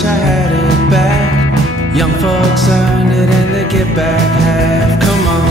wish I had it back. Young folks earned it and they get back half. Come on.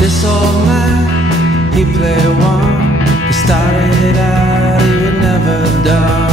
This old man, he played one. He started out, he would never done.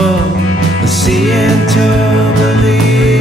Of seeing to believe.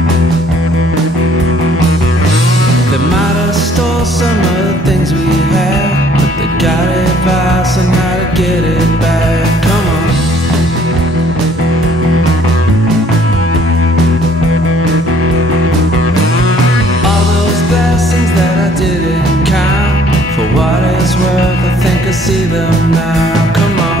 See them now. Come on.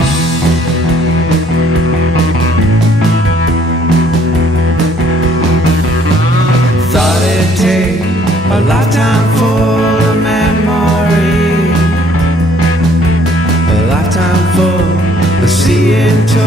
Thought it'd take a lifetime full of memory, a lifetime full of seeing to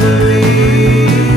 believe.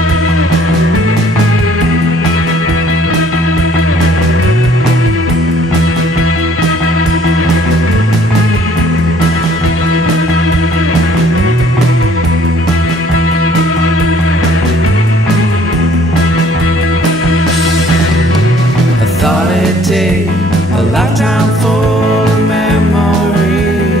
take a lifetime full of memory,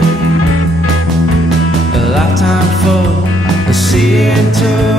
a lifetime full of seeing to.